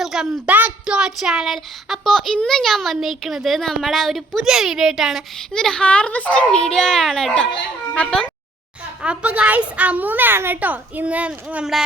Welcome back to our channel അപ്പോൾ ഇന്ന് ഞാൻ വന്നിരിക്കുന്നത് നമ്മുടെ ഒരു പുതിയ വീഡിയോ ആയിട്ടാണ്. ഇന്നൊരു ഹാർവെസ്റ്റിംഗ് വീഡിയോ ആണ് കേട്ടോ. അപ്പം അപ്പോൾ ഗായ്സ് അമ്മൂമ്മയാണ് കേട്ടോ ഇന്ന് നമ്മുടെ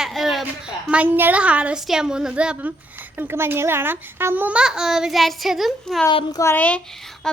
മഞ്ഞൾ ഹാർവെസ്റ്റ് ചെയ്യാൻ പോകുന്നത്. അപ്പം നമുക്ക് മഞ്ഞൾ കാണാം. അമ്മൂമ്മ വിചാരിച്ചതും കുറേ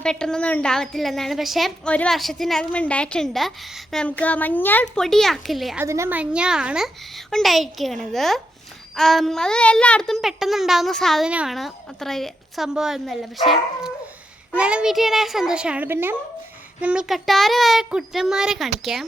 പെട്ടെന്നൊന്നും ഉണ്ടാവത്തില്ലെന്നാണ്. പക്ഷേ ഒരു വർഷത്തിനകം ഉണ്ടായിട്ടുണ്ട്. നമുക്ക് മഞ്ഞൾ പൊടിയാക്കില്ലേ? അതിന്റെ മഞ്ഞളാണ് ഉണ്ടായിരിക്കുന്നത് അത് എല്ലായിടത്തും പെട്ടെന്ന് ഉണ്ടാകുന്ന സാധനമാണ്. അത്ര സംഭവമൊന്നുമല്ല. പക്ഷേ എന്നാലും വീട്ടിലെ സന്തോഷമാണ്. പിന്നെ നമ്മൾ കട്ടാരമായ കുട്ടന്മാരെ കാണിക്കാം.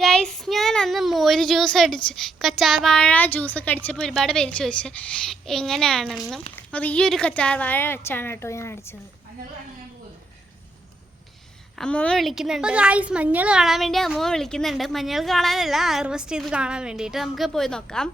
ഗൈസ് ഞാൻ അന്ന് മോര് ജ്യൂസ് അടിച്ച് കച്ചാർവാഴ ജ്യൂസൊക്കെ അടിച്ചപ്പോൾ ഒരുപാട് പേര് ചോദിച്ചു എങ്ങനെയാണെന്നും? അത് ഈ ഒരു കച്ചാർവാഴ വെച്ചാണ് കേട്ടോ ഞാൻ അടിച്ചത്. അമ്മമ്മ വിളിക്കുന്നുണ്ട്. ഗൈസ് മഞ്ഞൾ കാണാൻ വേണ്ടി അമ്മമ്മ വിളിക്കുന്നുണ്ട്. മഞ്ഞൾ കാണാനല്ല ഹാർവെസ്റ്റ് ചെയ്ത് കാണാൻ വേണ്ടിയിട്ട് നമുക്ക് പോയി നോക്കാം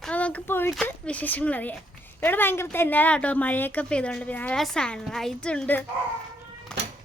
അപ്പോൾ നമുക്ക് പോയിട്ട് വിശേഷങ്ങൾ അറിയാം. ഇവിടെ ഭയങ്കര തെന്നാലാട്ടോ മഴയൊക്കെ പെയ്തുകൊണ്ട് നല്ല സൺലൈറ്റ് ഉണ്ട്.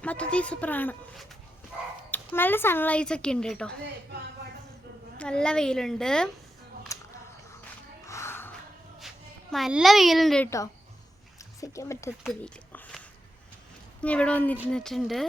മൊത്തത്തിൽ സൂപ്പറാണ്. നല്ല സൺലൈറ്റ്സ് ഒക്കെ ഉണ്ട് കേട്ടോ. നല്ല വെയിലുണ്ട്. നല്ല വെയിലുണ്ട് കേട്ടോ. സഹിക്കാൻ പറ്റാത്ത വെയിൽ ഞാൻ ഇവിടെ വന്നിരുന്നിട്ടുണ്ട്.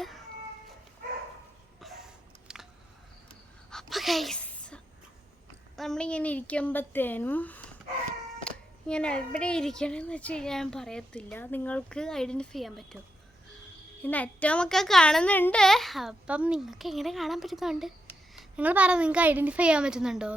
അപ്പോൾ കൈസ് നമ്മളിങ്ങനെ ഇരിക്കുമ്പോഴത്തേനും ഞാൻ എവിടെ ഇരിക്കണമെന്ന് വെച്ച് ഞാൻ പറയത്തില്ല. നിങ്ങൾക്ക് ഐഡന്റിഫൈ ചെയ്യാൻ പറ്റും? ഇന്ന് ഏറ്റവും ഒക്കെ കാണുന്നുണ്ട്. അപ്പം നിങ്ങൾക്ക് എങ്ങനെ കാണാൻ പറ്റുന്നുണ്ട്? നിങ്ങൾ പറ നിങ്ങൾക്ക് ഐഡന്റിഫൈ ചെയ്യാൻ പറ്റുന്നുണ്ടോ?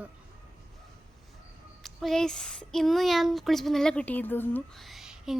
ഗൈസ് ഇന്ന് ഞാൻ കുളിച്ചപ്പോൾ നല്ല കിട്ടി തോന്നുന്നു.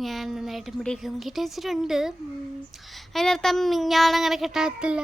ഞാൻ നന്നായിട്ട് മുടിയൊക്കെ കെട്ടി വെച്ചിട്ടുണ്ട്. അതിനർത്ഥം ഞാൻ കെട്ടാത്തില്ല കിട്ടാത്തില്ല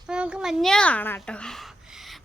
അപ്പോൾ നമുക്ക് മഞ്ഞ കാണാം കേട്ടോ.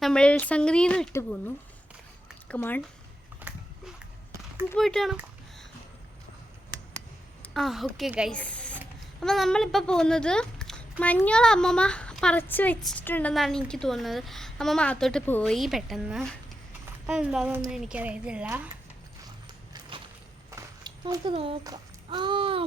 നമ്മൾ സംഗതിയിൽ വിട്ടു പോന്നു കമാൺ പോയിട്ട് ആ ഓക്കെ ഗൈസ് അപ്പോൾ നമ്മളിപ്പോൾ പോകുന്നത് മഞ്ഞൾ അമ്മമ്മ പറിച്ച് വെച്ചിട്ടുണ്ടെന്നാണ് എനിക്ക് തോന്നുന്നത്. അമ്മമ്മ അകത്തോട്ട് പോയി പെട്ടെന്ന്. അതെന്താണെന്നൊന്നും എനിക്കറിയത്തില്ല. നമുക്ക് നോക്കാം. ആ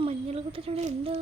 മഞ്ഞൾ കൂട്ടിട്ടുണ്ട് ഉണ്ട്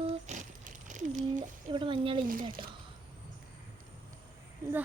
ഇല്ല ഇവിടെ മഞ്ഞളില്ല കേട്ടോ. എന്താ?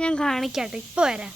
ഞാൻ കാണിക്കാട്ടോ. ഇപ്പോൾ വരാം.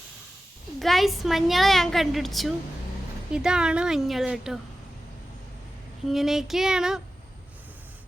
ഗൈസ് മഞ്ഞൾ ഞാൻ കണ്ടുപിടിച്ചു. ഇതാണ് മഞ്ഞൾ കേട്ടോ. ഇങ്ങനെയൊക്കെയാണ്.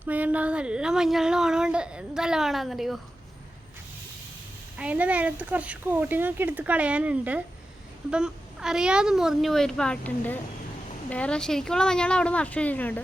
മഞ്ഞളുണ്ടാവുക നല്ല മഞ്ഞളുടെ ഓണമുണ്ട്. എന്തല്ല വേണമെന്നറിയോ അതിന്റെ മേലത്ത് കുറച്ച് കോട്ടിങ്ങൊക്കെ എടുത്ത് കളയാനുണ്ട്. അപ്പം അറിയാതെ മുറിഞ്ഞു പോയൊരു പാട്ടുണ്ട്. വേറെ ശരിക്കുള്ള മഞ്ഞൾ അവിടെ മറച്ചു വെച്ചിട്ടുണ്ട്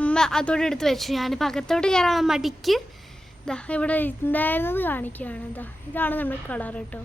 അമ്മ അതോടെ എടുത്ത് വെച്ചു. ഞാനിപ്പോൾ അകത്തോട്ട് കയറാൻ മടിക്ക് ഇതാ ഇവിടെ ഉണ്ടായിരുന്നത് കാണിക്കുകയാണ്. ഇതാ ഇതാണ് നമ്മുടെ കളർ കേട്ടോ.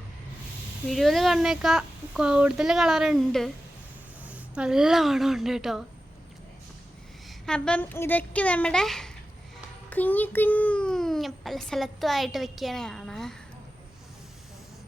വീഡിയോയിൽ കാണുന്നേക്കാൾ കൂടുതൽ കളറുണ്ട് നല്ല മണമുണ്ട് കേട്ടോ. അപ്പം ഇതൊക്കെ നമ്മുടെ കുഞ്ഞു കുഞ്ഞു പല സ്ഥലത്തുമായിട്ട് വെക്കണതാണ്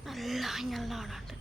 നല്ല നല്ല മണമുണ്ട്.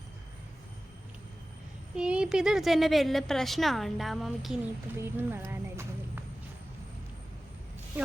ഇനിയിപ്പോൾ ഇതെടുത്ത് എന്റെ പേരിൽ പ്രശ്നമുണ്ട് മമ്മിക്ക് ഇനിയിപ്പോൾ വീണ്ടും നടാനായിരിക്കും.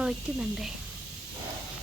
വയ്ക്കുന്നുണ്ടേ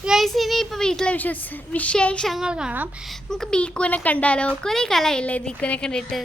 ഗൈസ് ഇനി ഇപ്പോൾ വീട്ടിലെ വിശ്വസ വിശേഷങ്ങൾ കാണാം. നമുക്ക് ബീക്കുവിനെ കണ്ടാലോ? കുറേ കാലമായില്ലേ ബീക്കുവിനെ കണ്ടിട്ട്.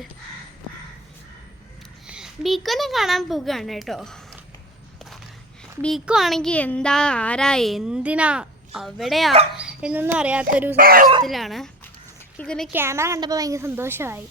ബീക്കുവിനെ കാണാൻ പോകുകയാണ് കേട്ടോ. ബീക്കോ ആണെങ്കിൽ എന്താ ആരാ എന്തിനാ അവിടെയാ എന്നൊന്നും അറിയാത്തൊരു സന്തോഷത്തിലാണ് ബീക്കോന്റെ ക്യാമറ കണ്ടപ്പോൾ ഭയങ്കര സന്തോഷമായി.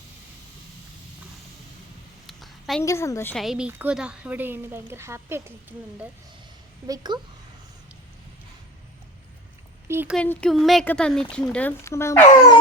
ഭയങ്കര സന്തോഷമായി. ബീക്കു ഇതാ ഇവിടെ ഇനി ഭയങ്കര ഹാപ്പി ആയിട്ടിരിക്കുന്നുണ്ട് ബീക്കു? ബീക്കു എനിക്ക് ഉമ്മയൊക്കെ തന്നിട്ടുണ്ട്. അപ്പം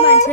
കാണിച്ചു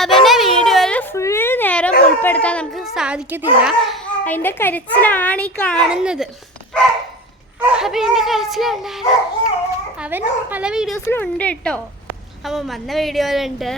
അവന്റെ വീഡിയോയിൽ ഫുൾ നേരം ഉൾപ്പെടുത്താൻ നമുക്ക് സാധിക്കത്തില്ല. അതിന്റെ കരച്ചിലാണ് ഈ കാണുന്നത്. അപ്പം എന്റെ കരച്ചിലുണ്ടായാലും അവൻ പല വീഡിയോസിലും ഉണ്ട് കേട്ടോ. അവൻ വന്ന വീഡിയോയിലുണ്ട്.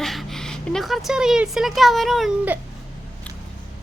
പിന്നെ കുറച്ച് റീൽസിലൊക്കെ അവനും ഉണ്ട്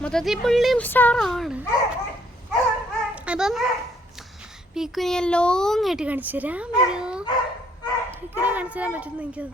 മൊത്തത്തിൽ പുള്ളിയും സ്റ്റാറാണ് അപ്പം പീക്കുനെ ഞാൻ ലോങ് ആയിട്ട് കാണിച്ചു തരാം. ഒരു പീക്കുനെ കാണിച്ചു തരാൻ പറ്റുന്നു എനിക്ക്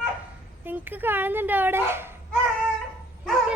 നിങ്ങൾക്ക് കാണുന്നുണ്ടോ അവിടെ? എനിക്ക്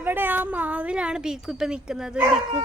അവിടെ ആ മാവിലാണ് ബീക്കു ഇപ്പം നിൽക്കുന്നത് ബീക്കു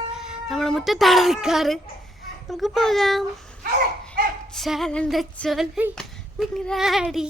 നമ്മുടെ മുറ്റത്താണ് നിൽക്കാറ് നമുക്ക് പോകാം. ചലന്ത ചോലൈ നിങ്ങളാടി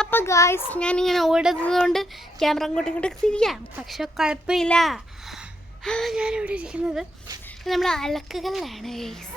അപ്പം ഗായ്സ് ഞാനിങ്ങനെ ഓടുന്നതുകൊണ്ട് ക്യാമറ അങ്ങോട്ടും ഇങ്ങോട്ടും തിരിയാം. പക്ഷെ കുഴപ്പമില്ല. ഞാൻ ഞാനിവിടെ ഇരിക്കുന്നത് നമ്മൾ അലക്കുകളിലാണ് ഗൈസ്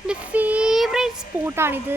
എന്റെ ഫേവറേറ്റ് സ്പോട്ടാണിത്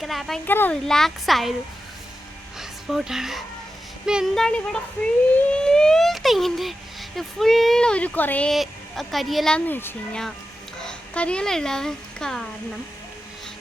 ഭയങ്കര ഭയങ്കര റിലാക്സ് ആയൊരു സ്പോട്ടാണ് എന്താണ് ഇവിടെ ഫുൾ തെങ്ങിന്റെ ഫുൾ ഒരു കുറേ കരിയില എന്ന് വെച്ച് കഴിഞ്ഞാൽ കരിയല കാരണം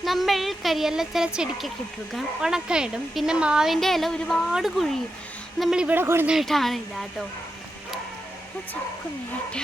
നമ്മൾ കരിയല ചില ചെടിക്കൊക്കെ ഇട്ടുക ഉണക്കയിടും പിന്നെ മാവിന്റെ ഇല ഒരുപാട് കുഴിയും. നമ്മൾ ഇവിടെ കൊടുത്തിട്ടാണ് ഇതാട്ടോ ചക്ക വേട്ടെ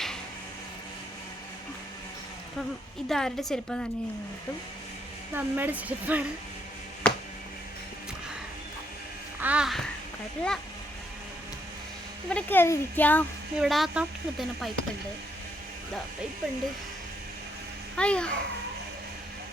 അപ്പം ഇതാരുടെ ചെരുപ്പം തന്നെ കിട്ടും നമ്മുടെ ചെരുപ്പാണ്. ആ കുഴപ്പമില്ല ഇവിടെ കയറിയിരിക്കാം ഇവിടെ തൊട്ടടുത്തന്നെ പൈപ്പുണ്ട്. ഇതാ പൈപ്പുണ്ട്. അയ്യോ.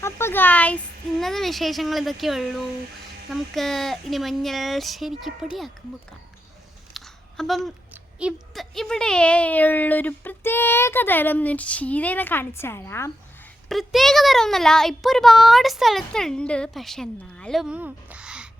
അപ്പോൾ ഗായ്സ് ഇന്നത്തെ വിശേഷങ്ങൾ ഇതൊക്കെ ഉള്ളൂ. നമുക്ക് ഇനി മഞ്ഞൾ ശരിക്ക് പൊടിയാക്കുമ്പോൾ അപ്പം ഇവിടെ ഉള്ളൊരു പ്രത്യേക തരം ഒരു ചീരനെ കാണിച്ചു പ്രത്യേക തരം എന്നല്ല ഇപ്പോൾ ഒരുപാട് സ്ഥലത്തുണ്ട്. പക്ഷെ എന്നാലും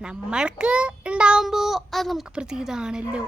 നമ്മൾക്ക് ഉണ്ടാവുമ്പോൾ അത് നമുക്ക് പ്രത്യേകതാണല്ലോ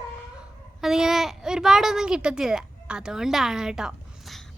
അതിങ്ങനെ ഒരുപാടൊന്നും കിട്ടത്തില്ല. അതുകൊണ്ടാണ് കേട്ടോ.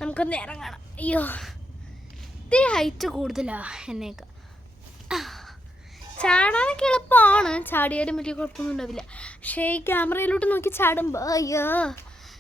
നമുക്കൊന്ന് ഇറങ്ങണം. അയ്യോ ഇത്തിരി ഹൈറ്റ് കൂടുതലാണ് എന്നേക്ക്. ചാടാനൊക്കെ എളുപ്പമാണ് ചാടിയാലും വലിയ കുഴപ്പമൊന്നും ഉണ്ടാവില്ല. പക്ഷേ ഈ ക്യാമറയിലോട്ട് നോക്കി ചാടുമ്പോൾ അയ്യോ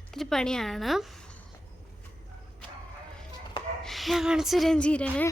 ഇത്തിരി പണിയാണ്. ഞാൻ കാണിച്ചു തരാം ചീരനെ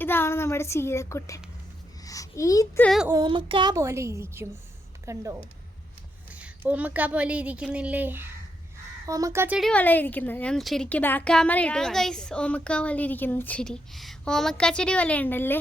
ഇതാണ് നമ്മുടെ ചീരക്കുട്ടൻ. ഇത് ഓമക്ക പോലെ ഇരിക്കും. കണ്ടോ? ഓമക്ക പോലെ ഇരിക്കുന്നില്ലേ? ഓമക്ക ചെടി പോലെ ഇരിക്കുന്നത് ഞാൻ ശരിക്കും ബാക്ക് ക്യാമറ ഇട്ട് ഗൈസ് ഓമക്ക പോലെ ഇരിക്കുന്ന ചെടി. ഓമക്ക ചെടി പോലെ ഉണ്ടല്ലേ?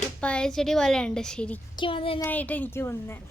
പപ്പായ ചെടി പോലെ ഉണ്ട്. ശരിക്കും അത് തന്നെയായിട്ട് എനിക്ക് തോന്നുന്നത്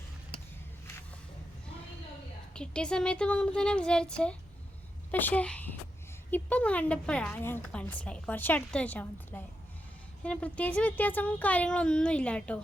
കിട്ടിയ സമയത്ത് അങ്ങനെ തന്നെ വിചാരിച്ചേ. പക്ഷേ ഇപ്പം കണ്ടപ്പോഴാണ് ഞങ്ങൾക്ക് മനസ്സിലായി കുറച്ച് അടുത്ത് വെച്ചാൽ മനസ്സിലായി പിന്നെ പ്രത്യേകിച്ച് വ്യത്യാസങ്ങളും കാര്യങ്ങളൊന്നും ഇല്ല കേട്ടോ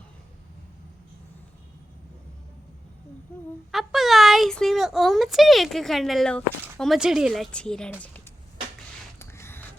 അപ്പൊ ഗായ്സ് നിങ്ങൾ ഓമച്ചെടിയൊക്കെ കണ്ടല്ലോ? ഓമച്ചെടിയല്ല ചീരാട് ചെടി.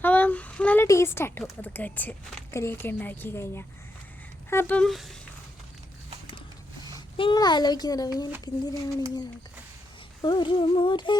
അപ്പം നല്ല ടേസ്റ്റാട്ടോ അതൊക്കെ വെച്ച് കറിയൊക്കെ ഉണ്ടാക്കി കഴിഞ്ഞാൽ അപ്പം നിങ്ങൾ ആലോചിക്കുന്നുണ്ടോ ഇങ്ങനെ എന്തിനാണ് ഇങ്ങനെ ഒരു മുറി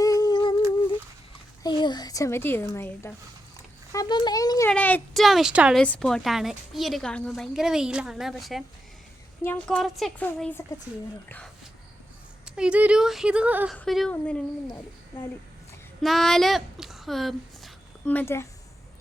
അയ്യോ ചമ്മറ്റി ഇരുന്നായി കേട്ടോ. അപ്പം എനിക്കിവിടെ ഏറ്റവും ഇഷ്ടമുള്ളൊരു സ്പോട്ടാണ് ഈ ഒരു കാണുന്നത് ഭയങ്കര വെയിലാണ് പക്ഷേ ഞാൻ കുറച്ച് എക്സസൈസൊക്കെ ചെയ്യുന്നുണ്ട് ഇതൊരു ഇത് ഒരു ഒന്ന് രണ്ട് നാല്. നാല് നാല് മറ്റേ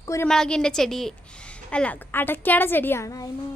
കുരുമുളകിന്റെ ചെടി. അല്ല അടയ്ക്കയുടെ ചെടിയാണ്. അതിന്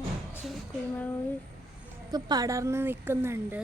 കുരുമുളക് പടർന്ന് നിൽക്കുന്നുണ്ട്.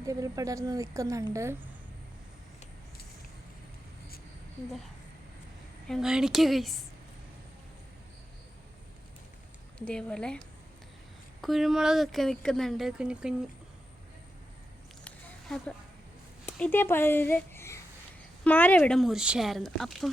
ഇതേപോലെ പടർന്ന് നിൽക്കുന്നുണ്ട്. ഞാൻ കാണിക്കുക ഗൈസ് ഇതേപോലെ. കുരുമുളകൊക്കെ നിൽക്കുന്നുണ്ട് കുഞ്ഞു കുഞ്ഞു. അപ്പം ഇതേപോലെ ഒരു മരം ഇവിടെ മുറിച്ചായിരുന്നു. അപ്പം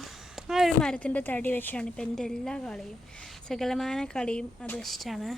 ആ ഒരു മരത്തിന്റെ തടി വെച്ചാണ് ഇപ്പം എന്റെ എല്ലാ കളിയും സകലമാന കളിയും അത് വെച്ചിട്ടാണ്.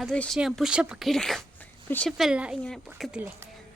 അത് വെച്ച് ഞാൻ പുഷപ്പൊക്കെ എടുക്കും. പുഷപ്പല്ല ഇങ്ങനെ പൊക്കത്തില്ലേ?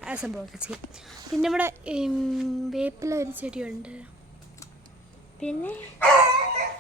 ആ സംഭവമൊക്കെ ചെയ്യും. പിന്നെ ഇവിടെ വേപ്പില ഒരു ചെടിയുണ്ട്. പിന്നെ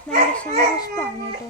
നമ്മുടെ സന്തോഷമാണ് കേട്ടോ.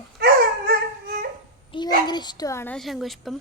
ഈ ഭയങ്കര ഇഷ്ടമാണ് ശംഖുഷ്പം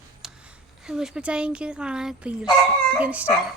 ശംഖുഷ്പച്ചായ എനിക്ക് കാണാൻ ഭയങ്കര ഭയങ്കര ഇഷ്ടമാണ്.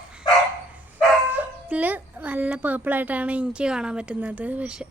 ഇതിൽ നല്ല പേർപ്പിളായിട്ടാണ് എനിക്ക് കാണാൻ പറ്റുന്നത്. പക്ഷെ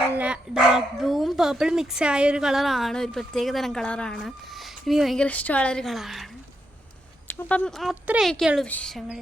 നല്ല ഡാർക്ക് ബ്ലൂവും പേർപ്പിൾ മിക്സ് ആയ ഒരു കളറാണ് ഒരു പ്രത്യേക തരം കളറാണ് എനിക്ക് ഭയങ്കര ഇഷ്ടമുള്ള ഒരു കളറാണ് അപ്പം അത്രയൊക്കെയുള്ളൂ വിശേഷങ്ങൾ.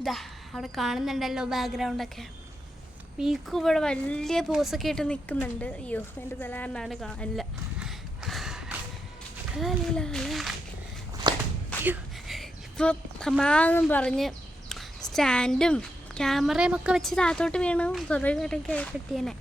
ഇതാ അവിടെ കാണുന്നുണ്ടല്ലോ ബാക്ക്ഗ്രൗണ്ടൊക്കെ വീക്കും ഇവിടെ വലിയ പോസൊക്കെ ആയിട്ട് നിൽക്കുന്നുണ്ട്. അയ്യോ എന്റെ തലാറിനാണ് കാണില്ല ഇപ്പോൾ സമാധാനം പറഞ്ഞ് സ്റ്റാൻഡും ക്യാമറയും ഒക്കെ വെച്ച് താത്തോട്ട് വീണു. സ്വാഭാവികമായിട്ടൊക്കെ കിട്ടിയനെ.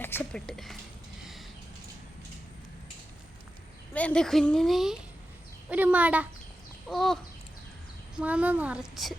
രക്ഷപ്പെട്ട്. എന്റെ കുഞ്ഞിനെ. ഒരു മാട. ഓ മണ നിറച്ച്.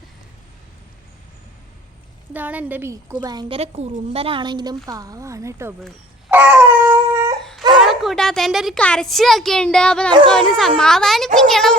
ഇതാണ് എന്റെ ബീക്കു. ഭയങ്കര കുറുമ്പനാണെങ്കിലും പാവാണ് കേട്ടോ പോയി ആളെ കൂട്ടാത്ത എന്റെ ഒരു കരച്ചിലൊക്കെ ഉണ്ട് അപ്പോൾ നമുക്ക് അവന് സമാധാനിപ്പിക്കണം.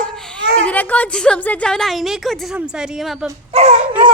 ഇതിനൊക്കെ വെച്ച് സംസാരിച്ച് അവൻ അതിനെയൊക്കെ വെച്ച് സംസാരിക്കും. അപ്പം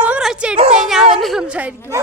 ഓവർ വെച്ച് എടുത്തു കഴിഞ്ഞാൽ അവന് സംസാരിക്കും.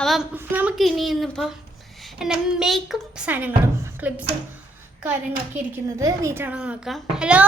അപ്പം നമുക്ക് ഇനി ഇന്നിപ്പം എന്റെ മേക്കപ്പ് സാധനങ്ങളും ക്ലിപ്സും കാര്യങ്ങളൊക്കെ ഇരിക്കുന്നത് നീറ്റാണോ നോക്കാം. ഹലോ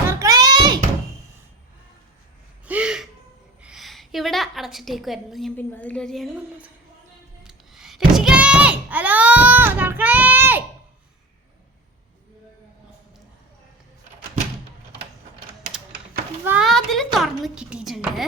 നോക്കണേ ഇവിടെ അടച്ചിട്ടേക്കുമായിരുന്നു ഞാൻ പിൻവാതിൽ വരെയാണ് വന്നത് രക്ഷിക്കേ? ഹലോ തുറക്കണേ. വാതിൽ തുറന്ന് കിട്ടിയിട്ടുണ്ട്.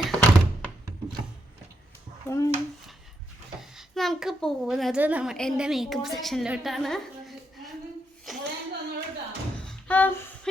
നമുക്ക് പോകുന്നത് നമ്മ എന്റെ മേക്കപ്പ് സെക്ഷനിലോട്ടാണ്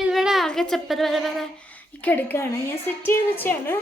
ഇവിടെ ആകെ ചെപ്പര വരെ വരെ കിടക്കുകയാണ് ഞാൻ സെറ്റ് ചെയ്ത് വെച്ചാണ്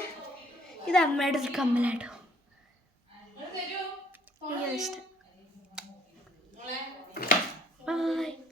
ഇത് അമ്മയുടെ ഒരു കമ്മലാട്ടോ. ഇഷ്ടം. Bye.